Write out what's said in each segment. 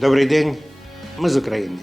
Добрий день, ми з України.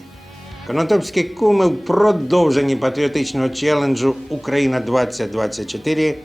Конотопські куми в продовженні патріотичного челенджу Україна 2024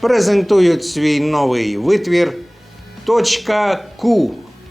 презентують свій новий витвір Точка Q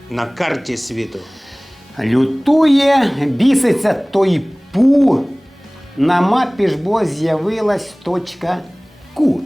на карті світу. Лютує, біситься той пу. На мапі ж бо з'явилась точка Q.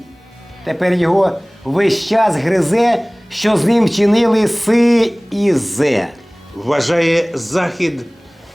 Тепер його весь час гризе, що з ним вчинили Си і Зе. Вважає захід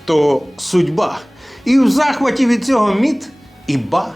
то судьба. І в захваті від цього міт і ба.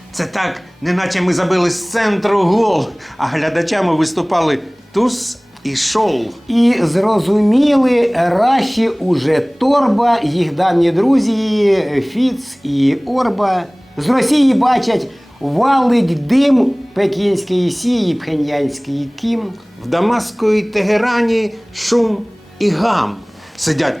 Це так, неначе ми забили з центру гол, а глядачами виступали туз і шоу. І зрозуміли Раші уже Торба, їх давні друзі Фіц і Орба. З Росії бачать, валить дим пекінської сії, пхеньянський кім. В Дамаску і Тегерані шум і гам. Сидять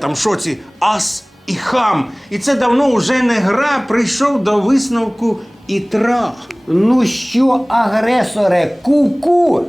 там шоці ас і хам. І це давно уже не гра, прийшов до висновку і тра. Ну що, агресоре, ку-ку,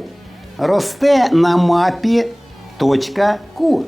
росте на мапі точка Ку.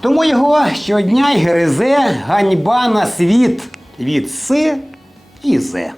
Тому його щодня й гризе ганьба на світ від Си і Зе.